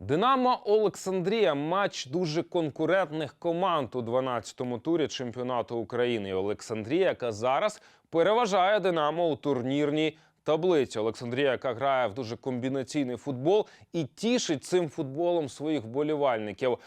Динамо Олександрія матч дуже конкурентних команд у 12-му турі чемпіонату України. Олександрія, яка зараз переважає Динамо у турнірній таблиці. Олександрія, яка грає в дуже комбінаційний футбол і тішить цим футболом своїх вболівальників.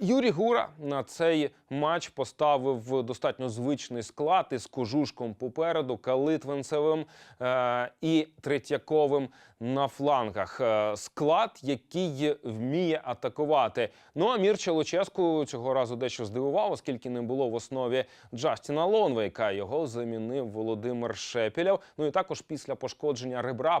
Юрій Гура на цей матч поставив достатньо звичний склад із кожушком попереду, Калитвинцевим е, і Третьяковим на флангах. Е, Склад, який вміє атакувати. Ну а Мірча Луческу цього разу дещо здивував, оскільки не було в основі Джастіна Лонвейка. Його замінив Володимир Шепілєв. Ну і також після пошкодження ребра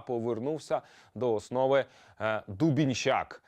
повернувся до основи е, Дубінчак.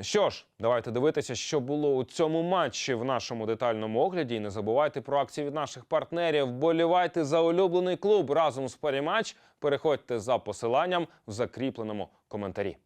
Що ж, давайте дивитися, що було у цьому матчі в нашому детальному огляді. І не забувайте про акції від наших партнерів. Болівайте за улюблений клуб разом з Парімач. Переходьте за посиланням в закріпленому коментарі.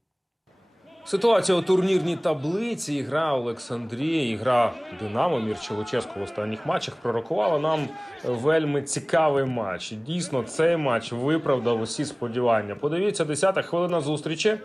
Ситуація у турнірній таблиці. Ігра Олександрії, ігра Динамо Мірча в останніх матчах пророкувала нам вельми цікавий матч. Дійсно, цей матч виправдав усі сподівання. Подивіться, 10-та хвилина зустрічі.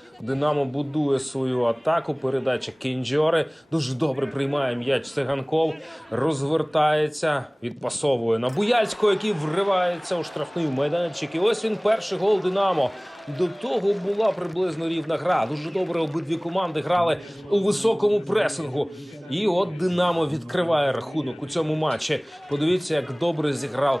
Динамо будує свою атаку. Передача Кінджори дуже добре приймає м'яч Циганков, розвертається, відпасовує на Буяльського, який вривається у штрафний майданчик. І ось він перший гол Динамо. До того була приблизно рівна гра. Дуже добре обидві команди грали у високому пресингу. І от Динамо відкриває рахунок у цьому матчі. Подивіться, як добре зіграв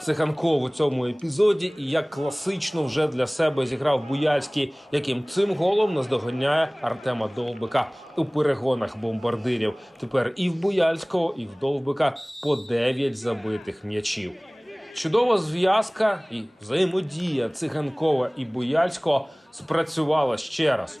Циганков у цьому епізоді, і як класично вже для себе зіграв Буяльський, яким цим голом наздоганяє Артема Довбика у перегонах бомбардирів. Тепер і в Буяльського, і в Довбика по 9 забитих м'ячів. Чудова зв'язка і взаємодія циганкова і Буяльського спрацювала ще раз.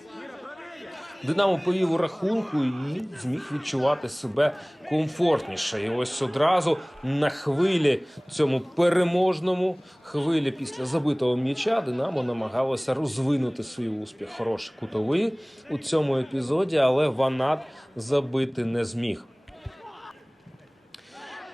Динамо повів у рахунку і зміг відчувати себе комфортніше. І ось одразу на хвилі цьому переможному хвилі після забитого м'яча Динамо намагалося розвинути свій успіх. Хороший кутовий у цьому епізоді, але Ванат забити не зміг.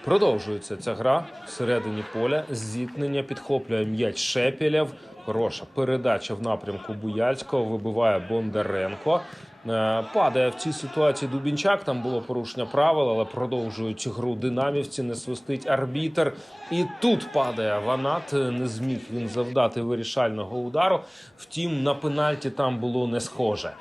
Продовжується ця гра всередині поля. Зіткнення підхоплює м'яч Шепілєв. Хороша передача в напрямку Буяльського. Вибиває Бондаренко. Е, Падає в цій ситуації Дубінчак. Там було порушення правил, але продовжують гру динамівці. Не свистить арбітер. І тут падає Ванат. Не зміг він завдати вирішального удару. Втім, на пенальті там було не схоже.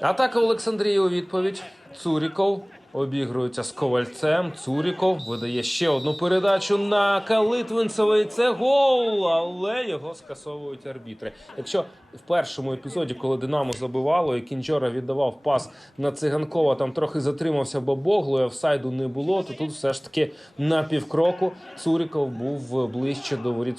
Атака Олександрії у відповідь. Цуріков обігрується з ковальцем. Цуріков видає ще одну передачу на Калитвинцева. І це гол, але його скасовують арбітри. Якщо в першому епізоді, коли Динамо забивало, і Кінчора віддавав пас на циганкова, там трохи затримався Бабогло, і офсайду не було, то тут все ж таки на півкроку Цуріков був ближче до воріт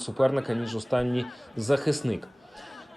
суперника, ніж останній захисник.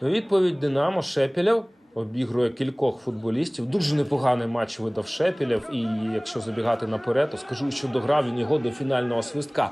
Відповідь Динамо Шепілєв обігрує кількох футболістів. Дуже непоганий матч видав Шепілєв. І якщо забігати наперед, то скажу, що дограв він його до фінального свистка.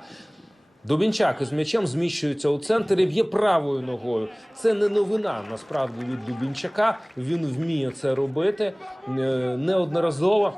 Дубінчак із м'ячем зміщується у центр і б'є правою ногою. Це не новина насправді від Дубінчака. Він вміє це робити Е, неодноразово.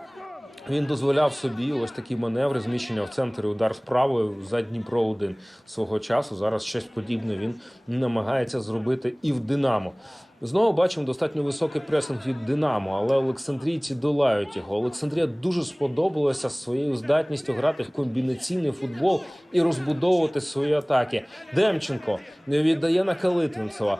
Він дозволяв собі ось такі маневри зміщення в центр і удар справою за Дніпро 1 свого часу. Зараз щось подібне він намагається зробити і в Динамо. Знову бачимо достатньо високий пресинг від Динамо, але Олександрійці долають його. Олександрія дуже сподобалася своєю здатністю грати в комбінаційний футбол і розбудовувати свої атаки. Демченко не віддає на Калитвинцева.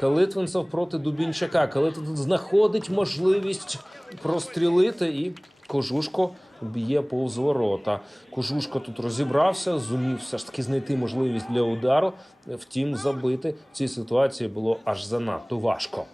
Калитвинцев проти Дубінчака. Калитвинцев знаходить можливість прострілити і Кожушко б'є повз ворота. Кожушко тут розібрався, зумів все ж таки знайти можливість для удару. Втім, забити в цій ситуації було аж занадто важко.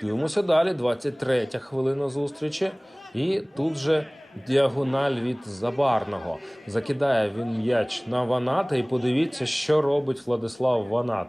Дивимося далі. 23-я хвилина зустрічі. І тут же діагональ від Забарного. Закидає він м'яч на Ваната. І подивіться, що робить Владислав Ванат.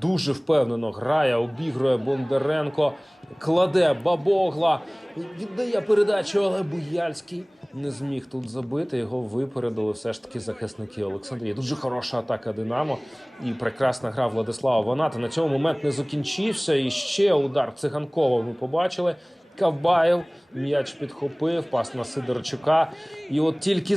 Дуже впевнено грає, обігрує Бондаренко, кладе бабогла, віддає передачу, але Буяльський не зміг тут забити. Його випередили все ж таки захисники Олександрії. Дуже хороша атака Динамо і прекрасна гра Владислава Ваната. На цьому момент не закінчився. І ще удар Циганкова. Ми побачили. Кавбаєв м'яч підхопив, пас на Сидорчука. І от тільки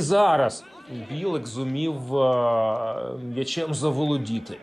зараз Білик зумів е, м'ячем заволодіти.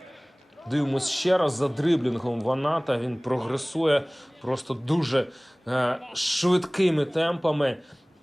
Дивимось ще раз за дриблінгом Ваната. Він прогресує просто дуже е, швидкими темпами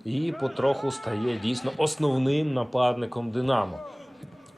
і потроху стає дійсно основним нападником Динамо.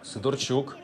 Сидорчук.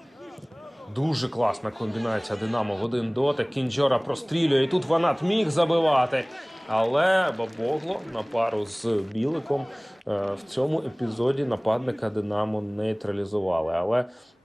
Дуже класна комбінація Динамо в один дотик. Кінджора прострілює. І тут Ванат міг забивати. Але Бабогло на пару з Біликом е, в цьому епізоді нападника Динамо нейтралізували. Але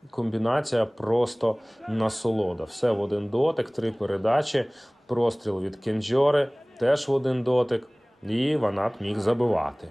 комбінація просто насолода. Все в один дотик, три передачі, простріл від Кінджори теж в один дотик. І Ванат міг забивати.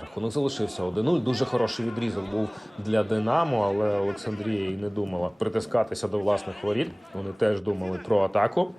Рахунок залишився 1-0. Дуже хороший відрізок був для Динамо, але Олександрія і не думала притискатися до власних воріт. Вони теж думали про атаку.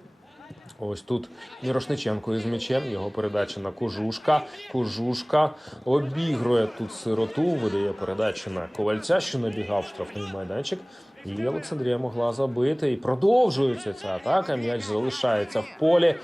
Ось тут Мірошниченко із м'ячем. Його передача на Кожушка. Кожушка обігрує тут сироту, видає передачу на ковальця, що набігав штрафний майданчик. І Олександрія могла забити. І продовжується ця атака. М'яч залишається в полі.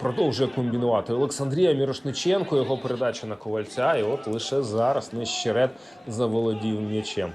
Продовжує комбінувати Олександрія Мірошниченко. Його передача на ковальця. І от лише зараз Нещерет заволодів м'ячем.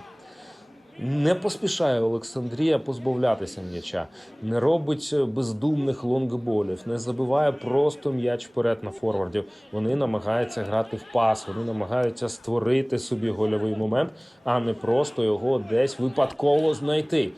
Не поспішає Олександрія позбавлятися м'яча, не робить бездумних лонгболів, не забиває просто м'яч вперед на форвардів. Вони намагаються грати в пас, вони намагаються створити собі гольовий момент, а не просто його десь випадково знайти.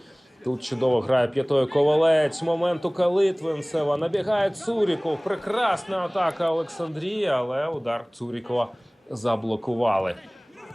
Тут чудово грає п'ятою ковалець. Моменту Калитвинцева. Набігає Цуріков. Прекрасна атака Олександрії, але удар Цурікова заблокували.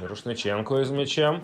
Рушниченко із м'ячем.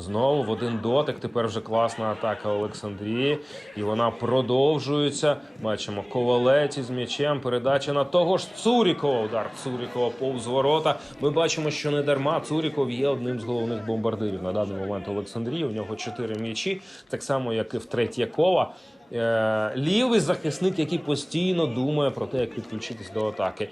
Знову в один дотик. Тепер вже класна атака Олександрії. І вона продовжується. Бачимо ковалець із м'ячем. Передача на того ж Цурікова. Удар Цурікова повз ворота. Ми бачимо, що не дарма Цуріков є одним з головних бомбардирів на даний момент Олександрії. У нього чотири м'ячі, так само як і в Третьякова. Е, Лівий захисник, який постійно думає про те, як підключитись до атаки,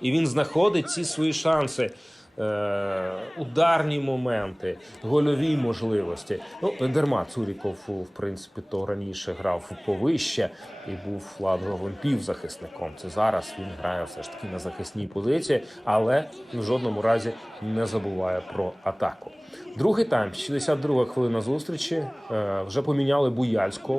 і він знаходить ці свої шанси. Е, ударні моменти, гольові можливості. Ну, дарма Цуріков, в принципі, то раніше грав повище і був фланговим півзахисником. Це зараз він грає все ж таки на захисній позиції, але в жодному разі не забуває про атаку. Другий тайм, 62 хвилина зустрічі. Е, Вже поміняли Буяльського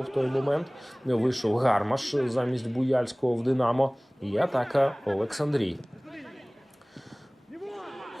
в той момент. Вийшов Гармаш замість Буяльського в Динамо. І атака Олександрій.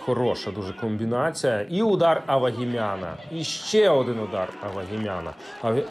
Хороша дуже комбінація. І удар Авагімяна. І ще один удар Авагімяна.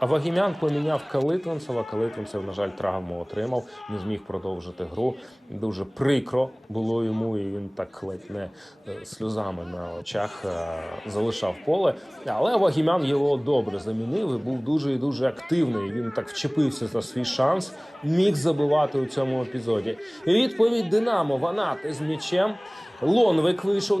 Авагімян поміняв Калитвинцева. Калитвинцев, на жаль, травму отримав, не зміг продовжити гру. Дуже прикро було йому, і він так ледь не е, сльозами на очах е, залишав поле. Але Авагімян його добре замінив і був дуже і дуже активний. Він так вчепився за свій шанс, міг забивати у цьому епізоді. Відповідь Динамо. Ванат із м'ячем. Лонвик вийшов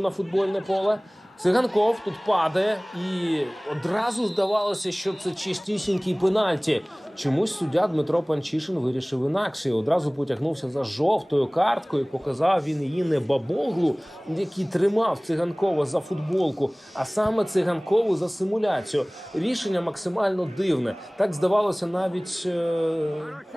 на футбольне поле. Циганков тут падає, і одразу здавалося, що це чистісінький пенальті. Чомусь суддя Дмитро Панчишин вирішив інакше. і Одразу потягнувся за жовтою карткою. Показав він її не бабоглу, який тримав циганкова за футболку, а саме циганкову за симуляцію. Рішення максимально дивне. Так здавалося, навіть е,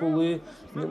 коли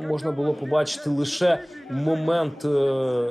можна було побачити лише момент е,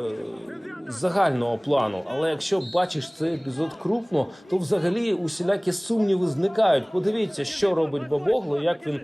загального плану. Але якщо бачиш цей епізод крупно, то взагалі усілякі сумніви зникають. Подивіться, що робить Бабогло, як він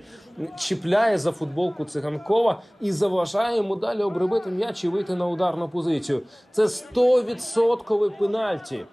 чіпляє за футболку циганкова і заважає йому далі обробити м'яч і вийти на ударну позицію. Це 100% пенальті.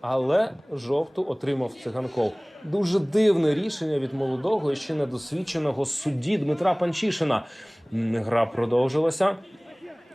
Але жовту отримав циганков. Дуже дивне рішення від молодого і ще недосвідченого судді Дмитра Панчишина. Гра продовжилася.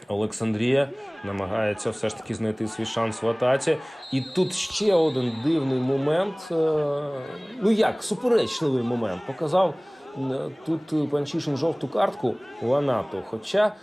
Олександрія намагається все ж таки знайти свій шанс в атаці. І тут ще один дивний момент. е, Ну як, суперечливий момент. Показав тут Панчишин жовту картку Ланату. Хоча, е,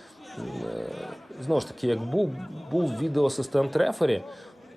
знову ж таки, як був, був відеоасистент рефері,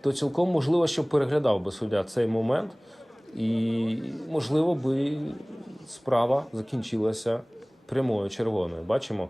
то цілком можливо, що переглядав би суддя цей момент. І можливо би справа закінчилася прямою червоною. Бачимо,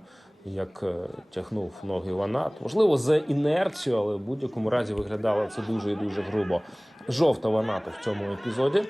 як е, тягнув ноги Ванат. Можливо, за інерцію, але в будь-якому разі виглядало це дуже і дуже грубо. Жовта Ванату в цьому епізоді.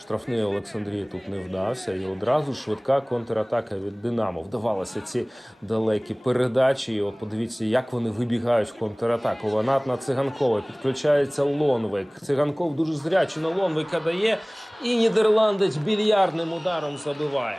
Штрафний Олександрії тут не вдався, і одразу швидка контратака від Динамо. Вдавалися ці далекі передачі. І от подивіться, як вони вибігають в контратаку. Ванат на циганкова підключається Лонвик. Циганков дуже зрячий на Лонвика дає, і нідерландець більярдним ударом забиває.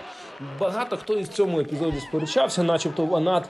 Багато хто і в цьому епізоді сперечався, начебто Ванат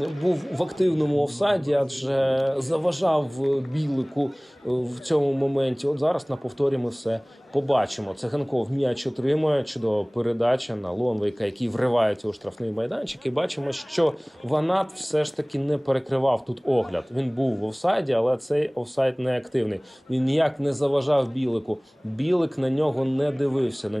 був в активному офсайді, адже заважав білику в цьому моменті. От зараз на повторі ми все побачимо. Циганков м'яч отримує чудова передача на Лонвейка, який вривається у штрафний майданчик. І бачимо, що Ванат все ж таки не перекривав тут огляд. Він був в офсайді, але цей офсайд не активний. Він ніяк не заважав білику. Білик на нього не дивився, на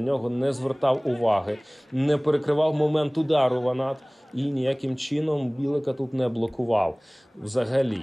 нього не звертав уваги, не перекривав момент удару Ванат і ніяким чином білика тут не блокував взагалі.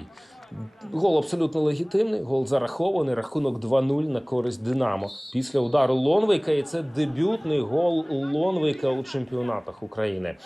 Гол абсолютно легітимний. Гол зарахований. Рахунок 2-0 на користь Динамо. Після удару Лонвейка. І це дебютний гол Лонвейка у чемпіонатах України.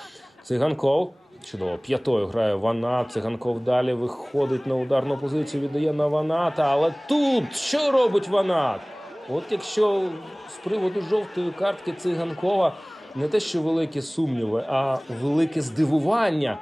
Циганков. Чудово, п'ятою грає Ванат. Циганков далі виходить на ударну позицію, віддає на Ваната. Але тут що робить Ванат? От якщо з приводу жовтої картки Циганкова не те, що великі сумніви, а велике здивування.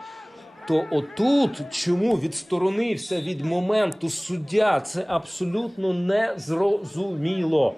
То отут чому відсторонився від моменту суддя? Це абсолютно незрозуміло.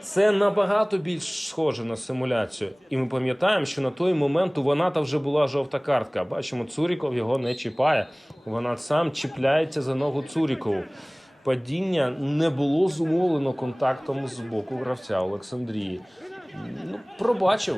Це набагато більш схоже на симуляцію. І ми пам'ятаємо, що на той момент у Ваната вже була жовта картка. Бачимо, Цуріков його не чіпає. Ванат сам чіпляється за ногу Цурікову. Падіння не було зумовлено контактом з боку гравця Олександрії. Ну, пробачив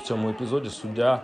в цьому епізоді суддя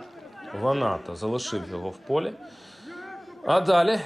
Ваната, залишив його в полі. А далі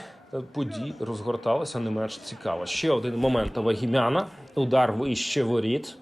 події розгорталися не менш цікаво. Ще один момент Авагімяна. Удар вище воріт.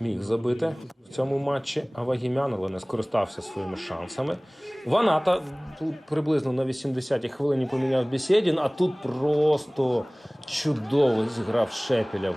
Міг забити в цьому матчі Авагімян, але не скористався своїми шансами. Ваната приблизно на 80-й хвилині поміняв Бесєдін, а тут просто чудово зіграв Шепелєв.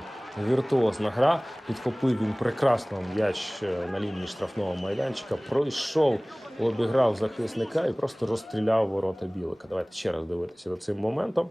Віртуозна гра. Підхопив він прекрасно м'яч е, на лінії штрафного майданчика. Пройшов, обіграв захисника і просто розстріляв ворота білика. Давайте ще раз дивитися за цим моментом.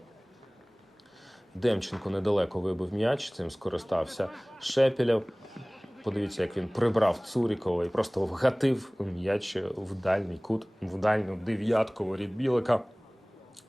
Демченко недалеко вибив м'яч, цим скористався Шепелєв. Подивіться, як він прибрав Цурікова і просто вгатив м'яч в дальній кут, в дальню дев'ятку воріт білика.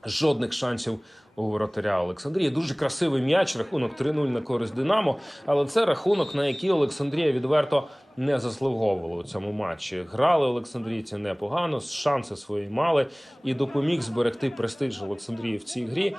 Жодних шансів у воротаря Олександрії. Дуже красивий м'яч, рахунок 3-0 на користь Динамо. Але це рахунок, на який Олександрія відверто не заслуговувала у цьому матчі. Грали Олександрійці непогано, шанси свої мали і допоміг зберегти престиж Олександрії в цій грі.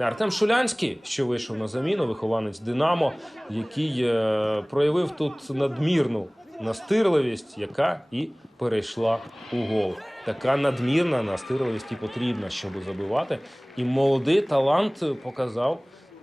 Артем Шулянський, що вийшов на заміну, вихованець Динамо, який е, проявив тут надмірну настирливість, яка і перейшла у гол. Така надмірна настирливість і потрібна, щоб забивати. І молодий талант показав,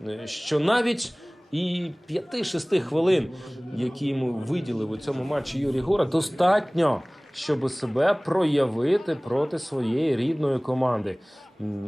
е, що навіть і 5-6 хвилин, які йому виділив у цьому матчі Юрій Гора, достатньо, щоб себе проявити проти своєї рідної команди.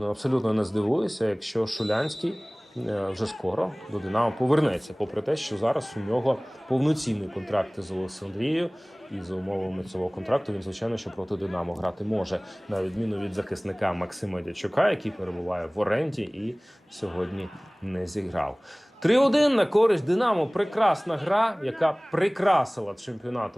Абсолютно не здивуюся, якщо Шулянський вже скоро до Динамо повернеться, попри те, що зараз у нього повноцінний контракт з Олександрією, і за умовами цього контракту він звичайно що проти Динамо грати може, на відміну від захисника Максима Дячука, який перебуває в оренді і сьогодні не зіграв. 3-1 на користь Динамо. Прекрасна гра, яка прикрасила чемпіонат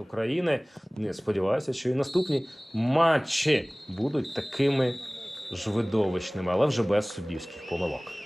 України. Не сподіваюся, що і наступні матчі будуть такими ж видовищними, але вже без суддівських помилок.